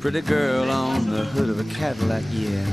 Pretty girl on the hood of a Cadillac, yeah.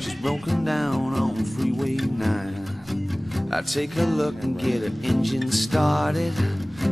She's broken down on Freeway 9. I take a look and get her engine started.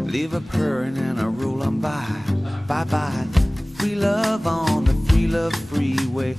Leave her purring and I roll on by. Bye bye. Free love on the free love freeway.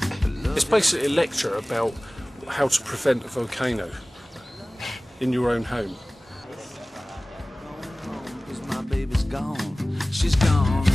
It's basically a lecture about how to prevent a volcano in your own home. My baby's gone. She's gone.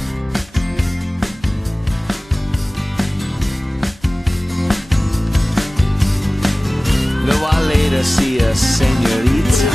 Though I see a senorita.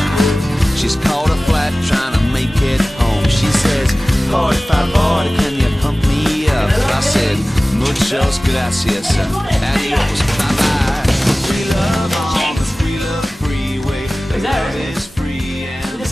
She's called a flat trying to make it home. She says, 45 40, can you pump me up? I said, muchas gracias. Adios. Bye bye. Free love on the free love freeway. The love is free and the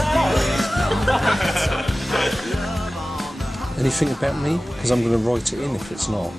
Anything about me? Because I'm going to write it in if it's not.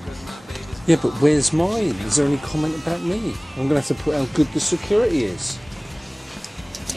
Yeah, but where's mine? Is there any comment about me? I'm going to have to put how good the security is.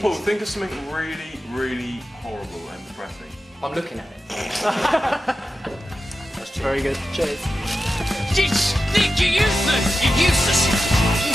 Well, think of something really, really horrible and depressing. I'm looking at it. That's very good. Cheers. Nick, you're useless! You're useless!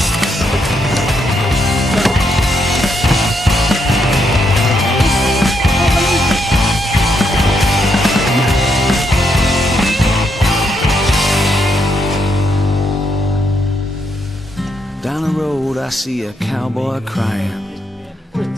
Down the road, I see a cowboy crying.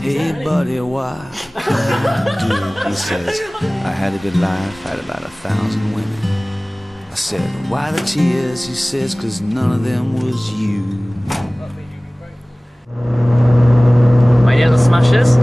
Hey, buddy, why? Dude, he says, I had a good life, I had about a thousand women. I said, why the tears? He says, cause none of them was you. My little smashers.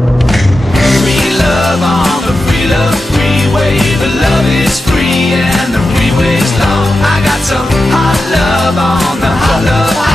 Free love on the free love freeway. The love is free and the freeway's long. I got some hot love on the hot love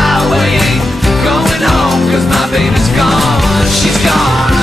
cause my baby's gone. She's gone.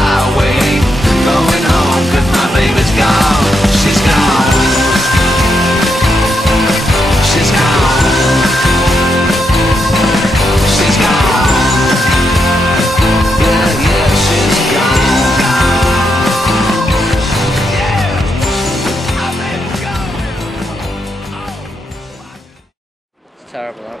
Terrible. That.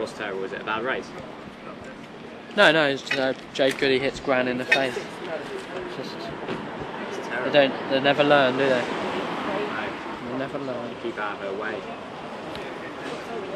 What's terrible? Is it a bad race? No, no. It's, uh, Jade Goody hits Gran in the face. It's just It's they terrible. don't. They never learn, do they? No, They never learn. keep out of her way.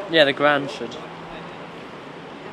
Yeah, the Gran should.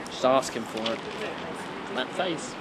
Just ask him for it. That face.